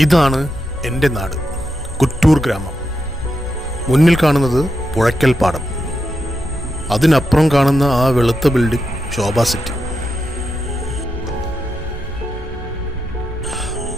ഇതാണ് എന്റെ നാട് കുറ്റൂർ ഗ്രാമം. മുന്നിൽ കാണുന്നത് പുഴയ്ക്കൽ പാടം. അതിനപ്പുറം കാണുന്ന ആ വെളുത്ത ബിൽഡിംഗ് ശോഭ സിറ്റി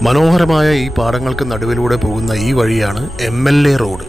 മനോഹരമായ ഈ പാടങ്ങൾക്ക് നടുവിലൂടെ പോകുന്ന ഈ വഴിയാണ് എം എൽ എ റോഡ്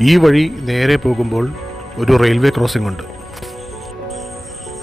ഈ വഴി നേരെ പോകുമ്പോൾ ഒരു റെയിൽവേ ക്രോസിംഗ് ഉണ്ട്.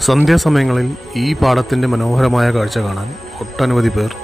സന്ധ്യാസമയങ്ങളിൽ ഈ പാടത്തിന്റെ മനോഹരമായ കാഴ്ച കാണാൻ ഒട്ടനവധി പേർ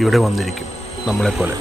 ഇവിടെ വന്നിരിക്കും നമ്മളെപ്പോലെ.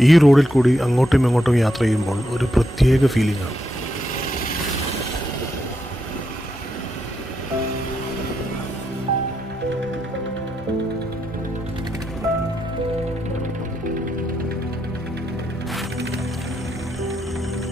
ഈ റോഡിൽ കൂടി അങ്ങോട്ടും ഇങ്ങോട്ടും യാത്ര ചെയ്യുമ്പോൾ ഒരു പ്രത്യേക ഫീലിംഗ് ആണ്.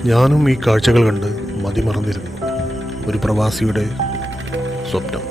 ഞാനും ഈ കാഴ്ചകൾ കണ്ട് മതിമറന്നിരുന്നു. ഒരു പ്രവാസിയുടെ സ്വപ്നം.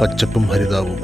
പച്ചപ്പും ഹരിതാവും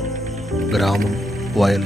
ഗ്രാമം വയൽ.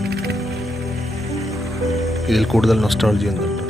ഇതിൽ കൂടുതൽ നൊസ്റ്റാൾജി എന്നുണ്ട്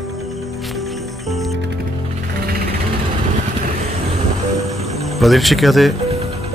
പ്രതീക്ഷിക്കാതെ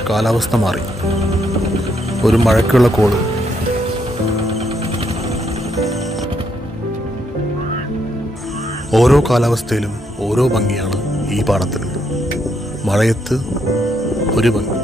കാലാവസ്ഥ മാറി. ഒരു മഴയ്ക്കുള്ള കോൾ. ഓരോ കാലാവസ്ഥയിലും ഓരോ ഭംഗിയാണ് ഈ പാടത്തിന്. മഴയത്ത് ഒരു ഭംഗി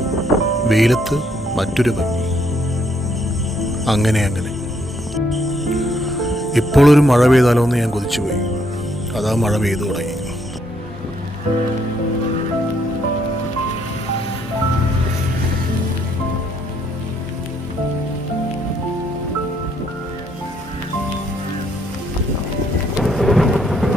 വെയിലത്ത് മറ്റൊരുവൻ. അങ്ങനെ അങ്ങനെ. ഇപ്പോൾ ഒരു മഴ പെയ്താലോ എന്ന് ഞാൻ കൊതിച്ചുപോയി. അതാ മഴ പെയ്തു തുടങ്ങി.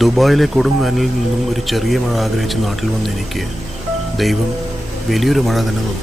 ദുബായിലെ കൊടും വേനലിൽ നിന്നും ഒരു ചെറിയ മഴ ആഗ്രഹിച്ച് നാട്ടിൽ വന്ന എനിക്ക് ദൈവം വലിയൊരു മഴ തന്നെ തന്നു.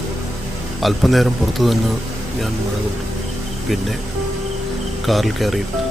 അല്പനേരം പുറത്തു നിന്ന് ഞാൻ മഴ കൊണ്ടു. പിന്നെ കാറിൽ കയറിയിരുന്നു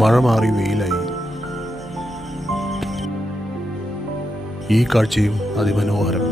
മഴ മാറി വെയിലായി. ഈ കാഴ്ചയും അതിമനോഹരം.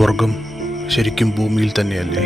സ്വർഗം ശരിക്കും ഭൂമിയിൽ തന്നെയല്ലേ?